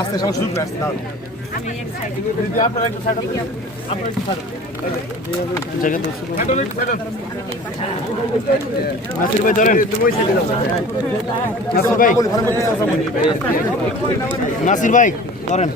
আস্তে শুরু করে আসতে দাও নাসির নাসির ভাই নাসির ভাই ধরেন।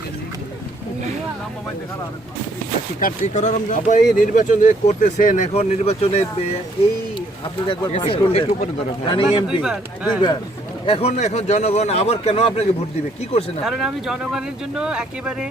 আপা এই নির্বাচন যে করতেছেন এখন নির্বাচনে এই আপনাদের একবার পাস করলেন রানিং এমপি দুইবার এখন এখন জনগণ আবার কেন আপনাকে ভোট দিবে? কি করছেন কারণ আমি জনগণের জন্য একেবারে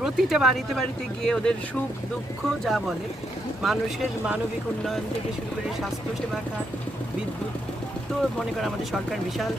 প্রতিটা বাড়িতে বাড়িতে গিয়ে ওদের সুখ দুঃখ যা বলে মানুষের মানবিক উন্নয়ন থেকে শুরু করে স্বাস্থ্যসেবা খাত বিদ্যুৎ তো মনে করেন আমাদের সরকার বিশাল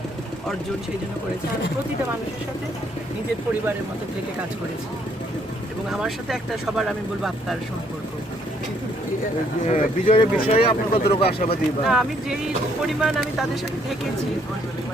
অর্জন সেই জন্য করেছে। আমি প্রতিটা মানুষের সাথে নিজের পরিবারের মতো থেকে কাজ করেছি। এবং আমার সাথে একটা সবার আমি বলব আপনার সম্পর্ক। বিজয়ের বিষয়ে আপনার কতটুকু আশাবাদী না আমি যেই পরিমাণ আমি তাদের সাথে থেকেছি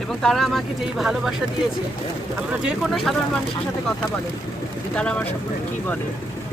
এবং তারা আমাকে যেই ভালোবাসা দিয়েছে আপনারা যে কোনো সাধারণ মানুষের সাথে কথা বলেন যে তারা আমার সম্পর্কে কী বলে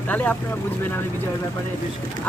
তাহলে আপনারা বুঝবেন আমি বিজয়ের ব্যাপারে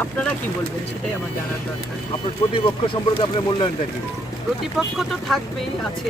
আপনারা কি বলবেন সেটাই আমার জানার দরকার। আপনার প্রতিপক্ষ সম্পর্কে আপনার মূল্যায়নটা কি? প্রতিপক্ষ তো থাকবেই আছে।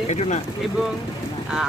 এবং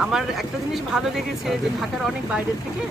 আমার একটা জিনিস ভালো লেগেছে যে ঢাকার অনেক বাইরে থেকে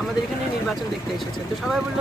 আমাদের এখানে নির্বাচন দেখতে এসেছে। তো সবাই বলল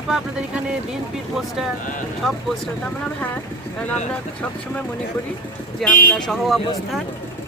আপা আপনাদের এখানে বিএনপির পোস্টার সব পোস্টার? তো আমরা হ্যাঁ। কারণ আমরা সবসময় মনে করি যে আমরা সহ অবস্থান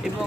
এবং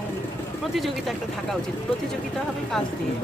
প্রতিযোগিতা একটা থাকা উচিত। প্রতিযোগিতা হবে কাজ দিয়ে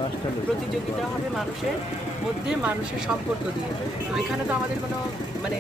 প্রতিযোগিতা হবে মানুষের মধ্যে মানুষের সম্পর্ক দিয়ে। তো এখানে তো আমাদের কোনো মানে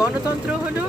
গণতন্ত্র হলো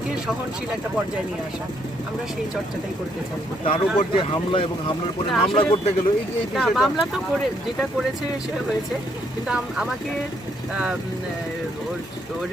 সবারকে সহনশীল একটা পর্যায়ে নিয়ে আসা। আমরা সেই চর্চাটাই করতে চাই। তার উপর যে হামলা এবং হামলার পরে মামলা করতে গেল এই না মামলা তো করে যেটা করেছে সেটা হয়েছে। কিন্তু আমাকে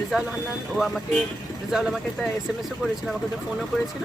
রেজাউল হান্নান, ও আমাকে, রেজাউল আমাকে একটা এস এম এসও করেছিল, আমাকে তো ফোনও করেছিল।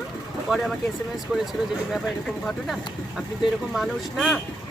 পরে আমাকে এস এম এস করেছিল যে ব্যাপার এরকম ঘটনা? আপনি তো এরকম মানুষ না,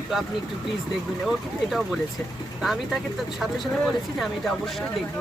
তো আপনি একটু প্লিজ দেখবেন। ও কিন্তু এটাও বলেছে। তা আমি তাকে সাথে সাথে বলেছি যে, আমি এটা অবশ্যই দেখব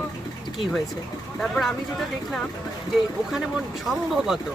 কী হয়েছে। তারপর আমি যেটা দেখলাম যে, ওখানে মন সম্ভবত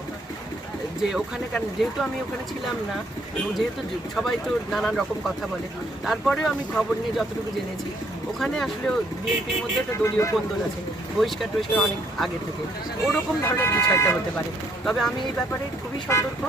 যে ওখানে কারণ যেহেতু আমি ওখানে ছিলাম না এবং যেহেতু সবাই তো নানান রকম কথা বলে তারপরেও আমি খবর নিয়ে যতটুকু জেনেছি ওখানে আসলে বিএনপির মধ্যে একটা দলীয় কোন্দল আছে বহিষ্কার টহিষ্কার অনেক আগে থেকে। ওরকম ধরনের কিছু একটা হতে পারে। তবে আমি এই ব্যাপারে খুবই সতর্ক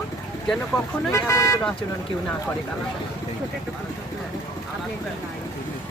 যেন কখনোই এমন কোনো আচরণ কেউ না করে নারী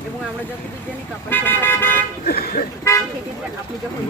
এবং আমরা যতদূর জানি সেক্ষেত্রে আপনি যখন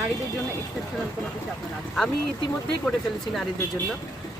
নারীদের জন্য এক্সেপশনাল কোনো কিছু আপনার আমি ইতিমধ্যেই করে ফেলেছি নারীদের জন্য,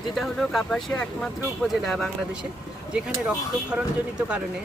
যেটা হলো কাপাসিয়া একমাত্র উপজেলা বাংলাদেশে, যেখানে রক্তক্ষরণজনিত কারণে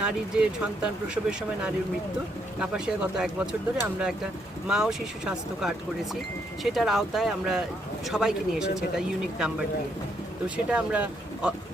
নারীর যে সন্তান প্রসবের সময় নারীর মৃত্যু, কাপাসিয়া গত এক বছর ধরে আমরা একটা মা ও শিশু স্বাস্থ্য কার্ড করেছি। সেটার আওতায় আমরা সবাইকে নিয়ে এসেছি এটা ইউনিক নাম্বার দিয়ে। তো সেটা আমরা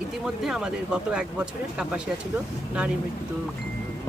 ইতিমধ্যে আমাদের গত এক বছরের কাপাসিয়া ছিল নারী মৃত্যু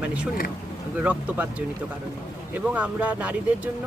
মানে শূন্য, রক্তপাতজনিত কারণে। এবং আমরা নারীদের জন্য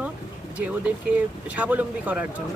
যে ওদেরকে স্বাবলম্বী করার জন্য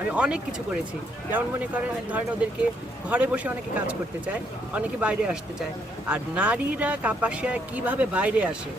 আমি অনেক কিছু করেছি। যেমন মনে করেন, ধরেন ওদেরকে ঘরে বসে অনেকে কাজ করতে চায়, অনেকে বাইরে আসতে চায়। আর নারীরা কাপাসিয়ায় কীভাবে বাইরে আসে,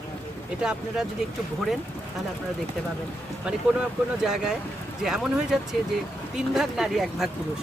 এটা আপনারা যদি একটু ঘোরেন, তাহলে আপনারা দেখতে পাবেন। মানে কোনো কোনো জায়গায় যে এমন হয়ে যাচ্ছে যে তিন ভাগ নারী, এক ভাগ পুরুষ।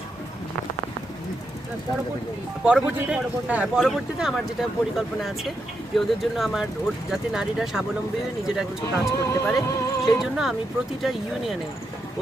পরবর্তীতে হ্যাঁ পরবর্তীতে আমার যেটা পরিকল্পনা আছে যে ওদের জন্য আমার ওর যাতে নারীরা স্বাবলম্বী হয়ে নিজেরা কিছু কাজ করতে পারে, সেই জন্য আমি প্রতিটা ইউনিয়নে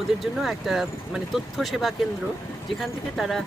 ওদের জন্য একটা মানে তথ্য সেবা কেন্দ্র, যেখান থেকে তারা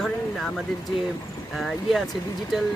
ধরেন আমাদের যে ইয়ে আছে ডিজিটাল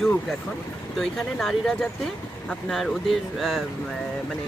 যুগ এখন। তো এখানে নারীরা যাতে আপনার ওদের মানে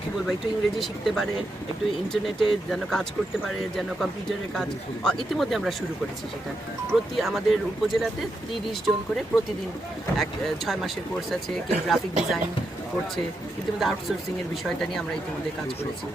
কি বলব একটু ইংরেজি শিখতে পারে একটু ইন্টারনেটে যেন কাজ করতে পারে যেন কম্পিউটারের কাজ ইতিমধ্যে আমরা শুরু করেছি সেটা। প্রতি আমাদের উপজেলাতে তিরিশ জন করে প্রতিদিন এক ছয় মাসের কোর্স আছে কেউ গ্রাফিক ডিজাইন করছে ইতিমধ্যে আউটসোর্সিংয়ের বিষয়টা নিয়ে আমরা ইতিমধ্যে কাজ করেছি।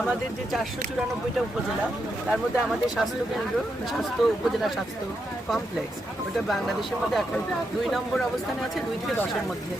আমাদের যে চারশো চুরানব্বইটা উপজেলা তার মধ্যে আমাদের স্বাস্থ্য কেন্দ্র স্বাস্থ্য উপজেলা স্বাস্থ্য কমপ্লেক্স ওটা বাংলাদেশের মধ্যে এখন দুই নম্বর অবস্থানে আছে দুই থেকে দশের মধ্যে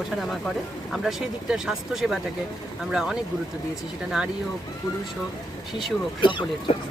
ওঠানামা করে। আমরা সেই দিকটা স্বাস্থ্য সেবাটাকে আমরা অনেক গুরুত্ব দিয়েছি সেটা নারী হোক পুরুষ হোক শিশু হোক সকলের জন্য।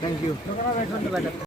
থ্যাংক ইউ ধন্যবাদ।